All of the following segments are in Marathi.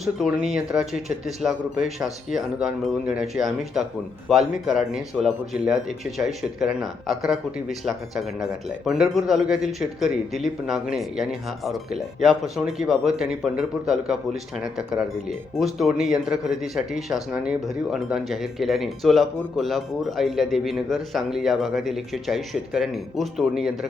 ऊस तोडणी यंत्राचे छत्तीस लाख रुपये शासकीय अनुदान मिळवून देण्याचे आमिष दाखवून वाल्मिक कराडने सोलापूर जिल्ह्यात एकशे चाळीस शेतकऱ्यांना अकरा कोटी वीस लाखाचा गंडा घातलाय. पंढरपूर तालुक्यातील शेतकरी दिलीप नागणे यांनी हा आरोप केलाय. या फसवणुकीबाबत त्यांनी पंढरपूर तालुका पोलीस ठाण्यात तक्रार दिली आहे ऊस तोडणी यंत्र खरेदीसाठी शासनाने भरीव अनुदान जाहीर केल्याने सोलापूर कोल्हापूर अहिल्यादेवीनगर सांगली या भागातील एकशे चाळीस शेतकऱ्यांनी ऊस तोडणी यंत्र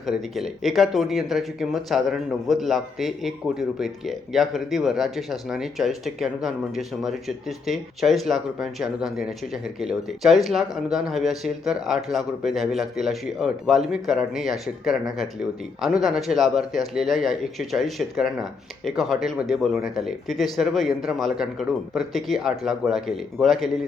खरेदी केले एका तोडणी यंत्राची किंमत साधारण नव्वद लाख ते एक कोटी रुपये इतकी आहे. या खरेदीवर राज्य शासनाने चाळीस टक्के अनुदान म्हणजे सुमारे छत्तीस ते चाळीस लाख रुपयांचे अनुदान देण्याचे जाहीर केले होते. चाळीस लाख अनुदान हवे असेल तर आठ लाख रुपये द्यावे लागतील अशी अट वाल्मिक कराडने या शेतकऱ्यांना घातली होती. अनुदानाचे लाभार्थी असलेल्या या एकशे चाळीस शेतकऱ्यांना एका हॉटेलमध्ये बोलवण्यात आले. तिथे सर्व यंत्र मालकांकडून प्रत्येकी आठ लाख गोळा केले. गोळा केलेली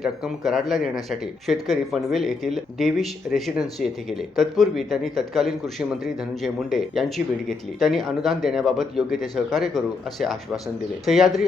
रक्कम कराडला देण्यासाठी शेतकरी पनवेल येथील देविश रेसिडेन्सी येथे गेले. तत्पूर्वी त्यांनी तत्कालीन कृषी मंत्री धनंजय मुंडे यांची भेट घेतली. त्यांनी अनुदान देण्याबाबत योग्य ते सहकार्य करू असे आश्वासन दिले. सह्याद्री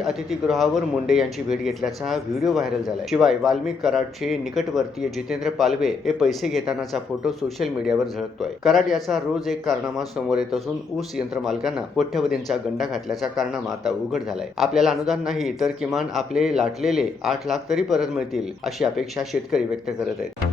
अतिथीगृहावर मुंडे यांची भेट घेतल्याचा व्हिडिओ व्हायरल झाला शिवाय वाल्मिक कराडचे निकटवर्तीय जितेंद्र पालवे हे पैसे घेतानाचा फोटो सोशल मीडियावर झळकतोय. कराड याचा रोज एक कारनामा समोर येत असून ऊस यंत्र मालकांना कोट्यवधींचा गंडा घातल्याचा कारनामा आता उघड झालाय. आपल्याला अनुदान नाही तर किमान आपले लाटलेले आठ लाख तरी परत मिळतील अशी अपेक्षा शेतकरी व्यक्त करत आहेत.